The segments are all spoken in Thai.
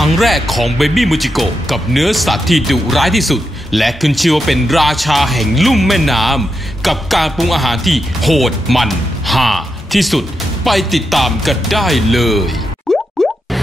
รั้งแรกของเบบี้มูจิโกกับเนื้อสัตว์ที่ดุร้ายที่สุด และขึ้นชื่อว่าเป็นราชาแห่งลุ่มแม่น้ำกับการปรุงอาหารที่โหดมันหาที่สุดไปติดตามกันได้เลย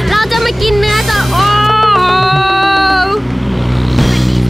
เราจะมากินเนื้อจะโอ้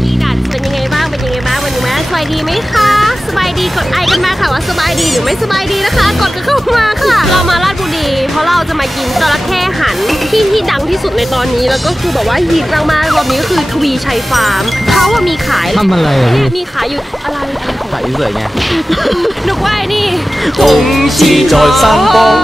พี่ดันเป็นยังไงบ้างเป็นยังไงบ้างวันนี้ไหมสบายดีไหมคะ สบายดีกดไอกันมาค่ะว่าสบายดีหรือไม่สบายดีนะคะ กดกันเข้ามาค่ะ เรามาราดบุรี เพราะเราจะมากินจระเข้หันที่ที่ดังที่สุดในตอนนี้แล้วก็คือแบบว่าฮิตมากกวันนี้ก็คือทวีชัยฟาร์มเขาว่ามีขายทำอะไรอะเนี่ยมีขายอยู่อะไรอะไรของขายเฉยไงนึกว่านี่ตงชีจอยซังบง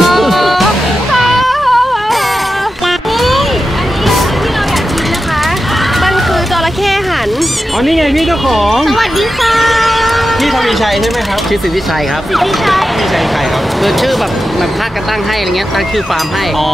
จระเข้หัน อ๋อ นี่ไงพี่เจ้าของ สวัสดีค่ะ พี่ทวีชัยใช่ไหมครับชื่อสิทธิชัยครับพี่ชายพี่ชัยใครครับคือชื่อแบบแบบภาคกระตั้งให้อะไรเงี้ยตั้งชื่อฟาร์มให้อ๋อ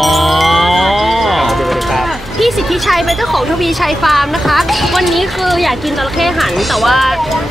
สวัสดีครับพี่สิทธิชัยเป็นเจ้าของทวีชัยฟาร์มนะคะ วันนี้คืออยากกินจระเข้หันแต่ว่า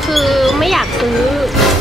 คือไม่อยากซื้อ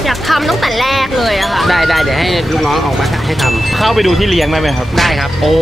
อยากทำตั้งแต่แรกเลยอะค่ะได้ได้เดี๋ยวให้ลูกน้องออกมาให้ทเข้าไปดูที่เลี้ยงได้ไหมครับำได้ครับ โอ้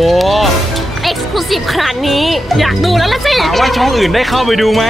เอ็กซ์คลูซีฟขนาดนี้ อยากดูแล้วละสิถามว่าช่องอื่นได้เข้าไปดูไหม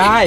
ได้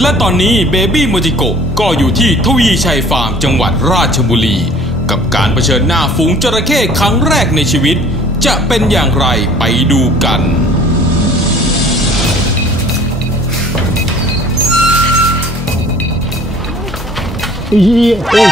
และตอนนี้เบบี้โมจิโกะก็อยู่ที่ทวีชัยฟาร์มจังหวัดราชบุรี กับการเผชิญหน้าฝูงจระเข้ครั้งแรกในชีวิต จะเป็นอย่างไรไปดูกันอีโอ้ย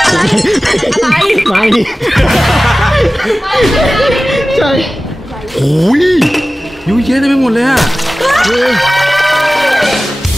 อะไรไม่ดิใช่โอ้ยยุ่ยเยอะได้ไปหมดเลยอะ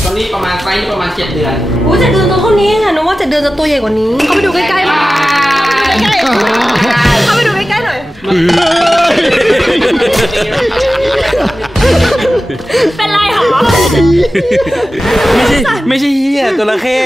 ตอนนี้ประมาณไซส์ประมาณ7เดือนอู้เจ็ดเดือนตัวเท่านี้ค่ะนึกว่าเจ็ดเดือนจะตัวใหญ่กว่านี้ เข้าไปดูใกล้ๆหน่อยเข้าไปดูใกล้ๆหน่อย เป็นไรหรอ ไม่ใช่ไม่ใช่เฮียจระเข้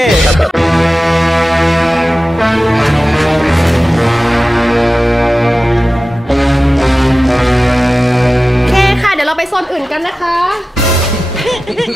โอเคค่ะ เดี๋ยวเราไปโซนอื่นกันนะคะ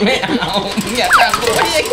ไม่เอาอย่าตามกูไปอีก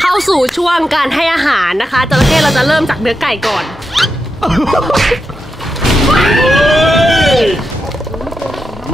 เข้าสู่ช่วงการให้อาหารนะคะจระเข้เราจะเริ่มจากเนื้อไก่ก่อน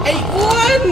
ไอ้อ้วน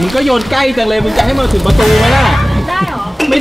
มึงก็โยนใกล้จังเลย มึงจะให้มันถึงประตูไหมล่ะ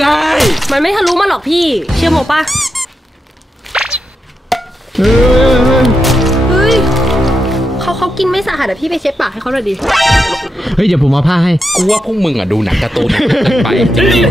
ได้หรอไม่ได้ มันไม่ทะลุมาหรอกพี่ เชื่อโมปะเฮ้ยเขาเขากินไม่สะอาดอะพี่ไปเช็ดปากให้เขาหน่อยดิ เฮ้ยเดี๋ยวผมเอาผ้าให้ กูว่าพวกมึงอะดูหนังการ์ตูนไปจริง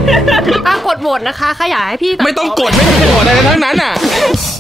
อะกดโหวตนะคะใครอยากให้พี่ๆไม่ต้องกดไม่ต้องกดอะไรทั้งนั้นอะ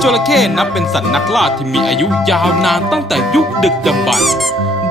จระเข้นับเป็นสัตว์นักล่าที่มีอายุยาวนานตั้งแต่ยุคดึกดำบรรพ์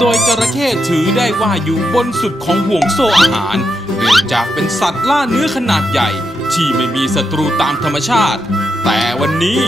โดยจระเข้ถือได้ว่าอยู่บนสุดของห่วงโซ่อาหาร เนื่องจากเป็นสัตว์ล่าเนื้อขนาดใหญ่ ที่ไม่มีศัตรูตามธรรมชาติ แต่วันนี้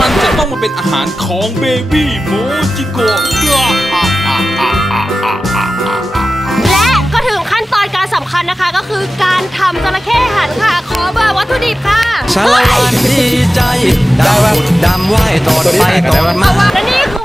มันจะต้องมาเป็นอาหารของเบบี้โมจิโกะและก็ถึงขั้นตอนการสำคัญนะคะ ก็คือการทำจระเข้หันค่ะ ขอเบอร์วัตถุดิบค่ะชาลวันดีใจดาวดำไหวตอดไปตอดมาและนี่คื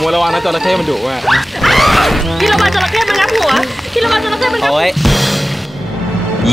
มัวระวังนะจระเข้มันดุอะพี่เรามาจระเข้มันงับหัวพี่เรามาจระเข้มันงับหัว โอ้ย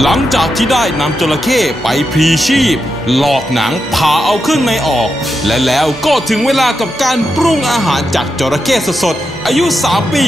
หลังจากที่ได้นำจระเข้ไปพรีชีพลอกหนังผ่าเอาเครื่องในออก และแล้วก็ถึงเวลากับการปรุงอาหารจากจระเข้สดๆอายุ 3 ปี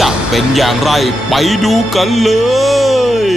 จะเป็นอย่างไรไปดูกันเลย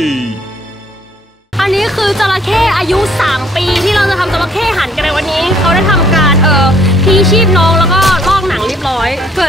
อันนี้คือจระเข้อายุ 3 ปีที่เราจะทำจระเข้หันกันในวันนี้ เขาได้ทำการเอ่อพรีชีพน้อง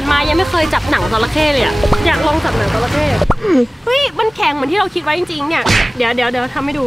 ดมายังไม่เคยจับหนังจระเข้เลยอะอยากลองจับหนังจระเข้เฮ้ยมันแข็งเหมือนที่เราคิดไว้จริงๆเนี่ยเดี๋ยวเดี๋ยวเดี๋ยวทำให้ดู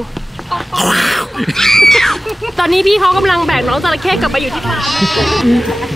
ตอนนี้พี่เขากำลังแบกน้องจระเข้กลับไปอยู่ที่ฟาร์ม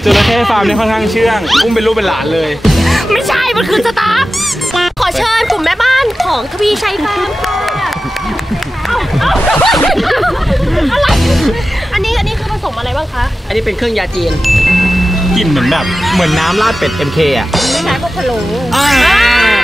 จระเข้ฟาร์มเนี่ยค่อนข้างเชื่อง อุ้มเป็นลูกเป็นหลานเลย ไม่ใช่ มันคือสตาฟขอเชิญกลุ่มแม่บ้านของทวีชัยฟาร์มค่ะเอ้าเอ้าอะไร อันนี้อันนี้คือผสมอะไรบ้างคะ อันนี้เป็นเครื่องยาจีน กลิ่นเหมือนแบบเหมือนน้ำราดเป็ด MK อะคล้ายๆพวกพะโล้อ่า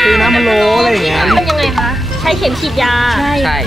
คือน้ำมันโลอะไรอย่างเงี้ยมันยังไงคะใช้เข็มฉีดยาใช่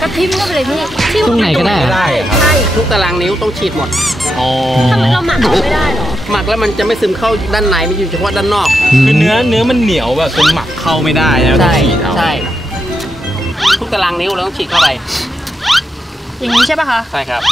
ก็ทิ่มเข้าไปเลยพี่ทิ่มตรงไหนก็ได้ได้ครับใช่ทุกตารางนิ้วต้องฉีดหมดอ๋อทำไมเราหมักไม่ได้เหรอหมักแล้วมันจะไม่ซึมเข้าด้านในไม่อยู่เฉพาะด้านนอก คือเนื้อเนื้อมันเหนียวแบบจนหมักเข้าไม่ได้นะต้องใช่ฉีดเอาใช่ทุกตารางนิ้วเราต้องฉีดเข้าไปอย่างนี้ใช่ปะคะใช่ครับ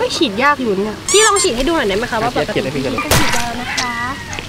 ก็ฉีดยากอยู่เนี่ยพี่ลองฉีดให้ดูหน่อยได้ไหมคะว่าปกติฉีดให้พี่กันเลยก็ฉีดแล้วนะคะ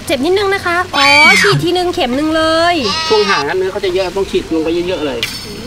เจ็บนิดนึงนะคะ อ๋อ ฉีดทีนึงเข็มนึงเลย ช่วงห่างกันเนื้อเขาจะเยอะต้องฉีดลงไปเยอะๆเลย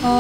อ๋อ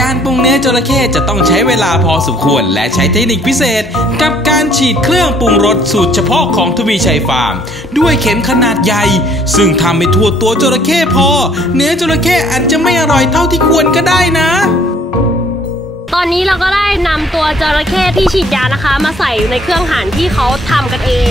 การปรุงเนื้อจระเข้จะต้องใช้เวลาพอสมควร และใช้เทคนิคพิเศษ กับการฉีดเครื่องปรุงรสสูตรเฉพาะของทวีชัยฟาร์ม ด้วยเข็มขนาดใหญ่ ซึ่งทำให้ทั่วตัวจระเข้พอ เนื้อจระเข้อาจจะไม่อร่อยเท่าที่ควรก็ได้นะต อนนี้เราก็ได้นำตัวจระเข้ที่ฉีดยานะคะ มาใส่ในเครื่องหั่นที่เขาทำกันเอง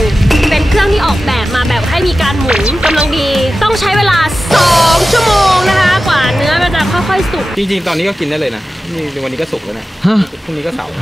เป็นเครื่องที่ออกแบบมาแบบให้มีการหมุนกำลังดี ต้องใช้เวลา 2 ชั่วโมงนะคะ กว่าเนื้อมันจะค่อยๆสุก จริงๆ ตอนนี้ก็กินได้เลยนะ นี่วันนี้ก็สุกแล้วนะฮะพรุ่งนี้ก็เสาร์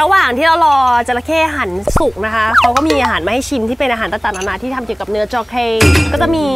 ระหว่างที่เรารอจระเข้หั่นสุกนะคะเขาก็มีอาหารมาให้ชิมที่เป็นอาหารต่างๆนานาที่ทำเกี่ยวกับเนื้อจระเข้ก็จะมี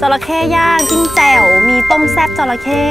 จระเข้ย่างจิ้มแจ่วมีต้มแซ่บจระเข้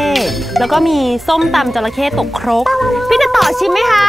แล้วก็มีส้มตำจระเข้ตกครกพี่จะต่อชิมไหมคะ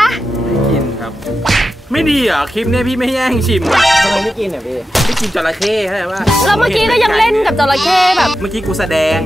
กินครับ ไม่ดีเหรอคลิปเนี้ยพี่ไม่แย่งชิมอะทำไมไม่กินอะพี่พี่กินจระเข้ใช่ไหมว่าแล้วเมื่อกี้ก็ยังเล่นกับจระเข้แบบ เมื่อกี้กูแสดง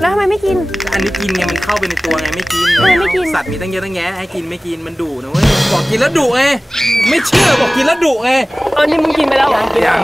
แล้วทำไมไม่กิน อันนี้กินไงมันเข้าไปในตัวไงไม่กินทำไมไม่กิน สัตว์มีตั้งเยอะตั้งแยะให้กินไม่กินมันดุนะเว้ย บอกกินแล้วดุไงไม่เชื่อบอกกินแล้วดุไงตอนนี้มึงกินไปแล้วเหรอยัง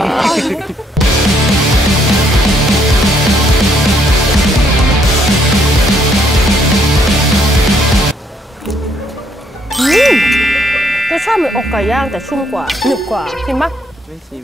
รสชาติเหมือนอกไก่ย่างแต่ชุ่มกว่าหนึบกว่าชิมปะไม่ชิม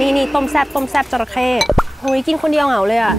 นี่นี่ต้มแซ่บต้มแซ่บจระเข้โอ้ยกินคนเดียวเหงาเลยอะ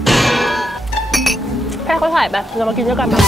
แค่เขาถ่ายแบบเรามากินด้วยกันแบบ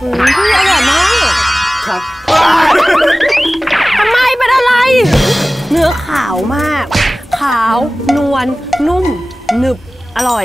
อืมพี่อร่อยมาก ครับทำไมเป็นอะไร เนื้อขาวมาก ขาวนวลนุ่ม หนึบ อร่อย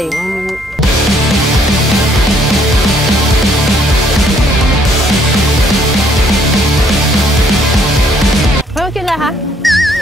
ไม่ต้องกินเลยคะ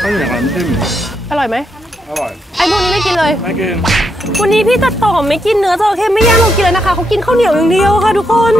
ข้าวเหนียวน้ำจิ้มอร่อยไหมอร่อย ไอ้พวกนี้ไม่กินเลย ไม่กิน วันนี้พี่ตัดต่อไม่กินเนื้อจระเข้ไม่ย่างเรากินเลยนะคะ เขากินข้าวเหนียวอย่างเดียวค่ะทุกคน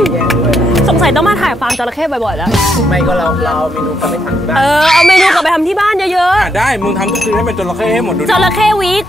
สงสัยต้องมาถ่ายฟาร์มจระเข้บ่อยๆแล้ว ไม่ก็เราเราเอาเมนูกลับไปทำที่บ้านเออเอาเมนูกลับไปทำที่บ้านเยอะอะได้ มึงทำทุกคืนให้เป็นจระเข้ให้หมดดูๆดิจระเข้วีค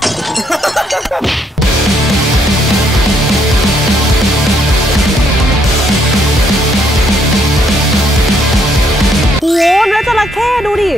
โอ้โหเนื้อจระเข้ดูดิ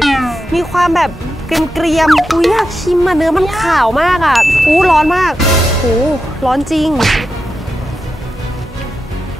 มีความแบบเกรียมๆอุ้ยอยากชิมอะเนื้อมันขาวมากอะอู้ร้อนมากโอ้ร้อนจริง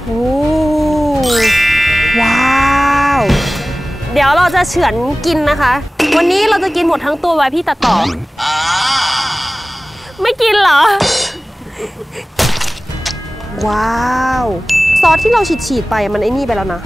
โอ้ว้ ดี๋ยวเราจะเฉือนกินนะคะ วันนี้เราจะกินหมดทั้งตัวไว้พี่ตัดต่อ ไม่กินเหรอ ว้าว ซอสที่เราฉีดฉีดๆไปมันไอ้นี่ไปแล้วนะ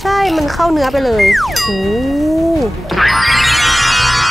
ใช่ มันเข้าเนื้อไปเลยโอ้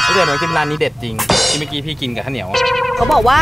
ไม่เดี๋ยวหนูกินร้านนี้เด็ดจริงที่เมื่อกี้พี่กินกับข้าวเหนียวเขาบอกว่า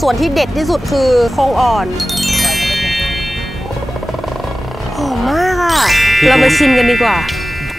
ส่วนที่เด็ดที่สุดคือโครงอ่อนหอมมากอะคือเรามาชิมกันดีกว่า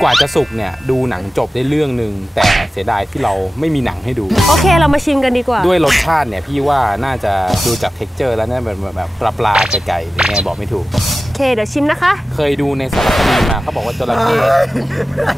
กว่าจะสุกเนี่ยดูหนังจบได้เรื่องหนึ่งแต่เสียดายที่เราไม่มีหนังให้ดู โอเคเรามาชิมกันดีกว่า ด้วยรสชาติเนี่ยพี่ว่าน่าจะดูจากเท็กเจอร์แล้วน่าแบบแบบปลาปลาๆไก่ๆหรือไงบอกไม่ถูก โอเคเดี๋ยวชิมนะคะ เคยดูในสารคดีมาเขาบอกว่าจระเข้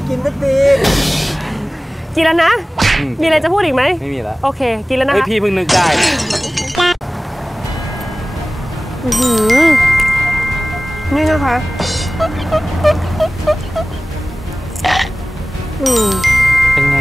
กินแล้วนะ อืม มีอะไรจะพูดอีกไหมไม่มีแล้วโอเค กินแล้วนะเฮ้ยคะพี่เพิ่งนึกได้อื้อหือนี่นะคะ อืมเป็นไง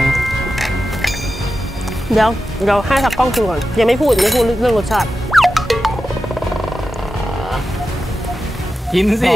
เดี๋ยวเดี๋ยวให้ทักกล้องชิมก่อน ยังไม่พูดยังไม่พูดเรื่องรสชาติ กินสิ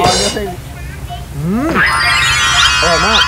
อร่อยมาก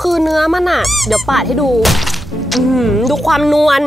คือเนื้อมันอะเดี๋ยวปาดให้ดู อือหือดูความนวล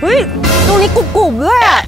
เฮ้ย ตรงนี้กรุบๆด้วยอะ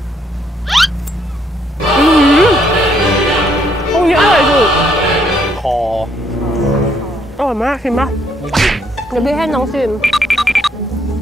อร่อยมากชิมปะไม่กินเดี๋ยวพี่ให้น้องชิม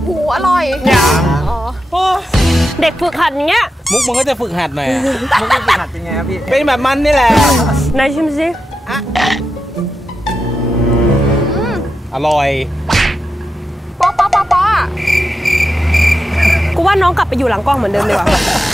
หูอร่อยอ๋อเด็กฝึกหัดอย่างเงี้ย มุกมันก็จะฝึกหัดหน่อยอะมุกก็ฝึกหัดเป็นไงครับพี่ เป็นแบบมันนี่แหละไหนชิมสิอร่อยป๊อป๊อป๊อป๊อกูว่าน้องกลับไปอยู่หลังกล้องเหมือนเดิมดีกว่า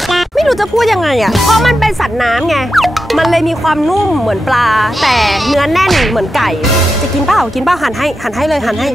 ไม่ไม่รู้จะพูดยังไงอะเพราะมันเป็นสัตว์น้ำไง มันเลยมีความนุ่มเหมือนปลา แต่เนื้อแน่นเหมือนไก่ จะกินเปล่ากินเปล่าหั่นให้หั่นให้เลยหั่นให้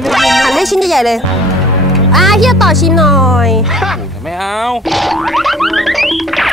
หั่นให้ชิ้นใหญ่ๆเลยอะเฮียต่อชิมหน่อยไม่เอา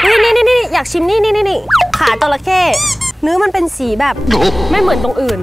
นี่นี่นี่นี่อยากชิมนี่นี่นี่นี่ขาจระเข้เนื้อมันเป็นสีแบบไม่เหมือนตรงอื่น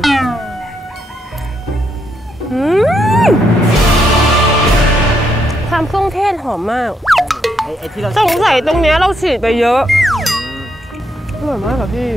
อืมความเครื่องเทศหอมมากไอ้ไอ้ที่เราสงสัยตรงเนี้ยเราฉีดไปเยอะ อร่อยมากค่ะพี่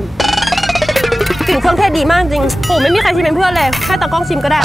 กลิ่นเครื่องเทศดีมากจริงโอ้ไม่มีใครชิมเป็นเพื่อนเลยให้ตากล้องชิมก็ได้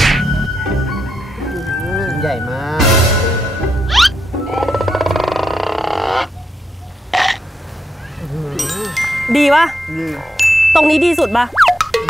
ใหญ่มากดีปะตรงนี้ดีสุดปะ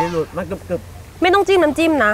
ดีหลุดมันกรึบกรึบไม่ต้องจิ้มน้ำจิ้มนะ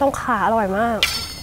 ต้องขาอร่อยมาก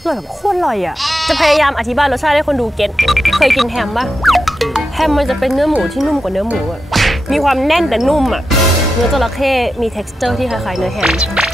อร่อยแบบโคตรอร่อยอะ จะพยายามอธิบายรสชาติให้คนดู get เคยกินแฮมปะแฮมมันจะเป็นเนื้อหมูที่นุ่มกว่าเนื้อหมูอะ มีความแน่นแต่นุ่มอะ เนื้อจระเข้มี t e x t อร์ที่คล้ายๆเนื้อแฮม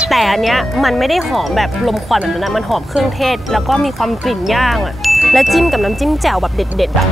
แต่อันเนี้ยมันไม่ได้หอมแบบลมควันแบบนั้นนะมันหอมเครื่องเทศ แล้วก็มีความกลิ่นย่างอะ และจิ้มกับน้ำจิ้มแจ่วแบบเด็ดๆอะ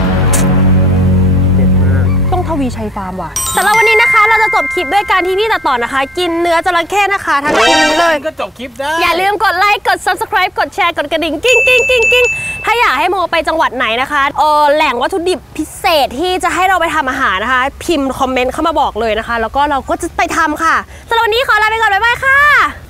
วีชัยฟาร์มว่ะสำหรับวันนี้นะคะ เราจะจบคลิปด้วยการที่พี่ตัดต่อนะคะ กินเนื้อจระเข้นะคะทั้งชิ้เลย ก็จบคลิปได้ อย่าลืมกดไลค์กด subscribe กดแชร์กดกระดิ่งกิ้งกิ้งกิ้งกิ้งถ้าอยากให้โมไปจังหวัดไหนนะคะเออแหล่งวัตถุดิบพิเศษที่จะให้เราไปทำอาหารนะคะ พิมพ์คอมเมนต์เข้ามาบอกเลยนะคะ แล้วก็เราก็จะไปทำค่ะสำหรับวันนี้ขอลาไปก่อนบ๊ายบายค่ะ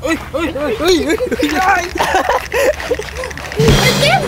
เอ้ยเอ้ยเอ้ยเอ้ยเอ้ย Begin!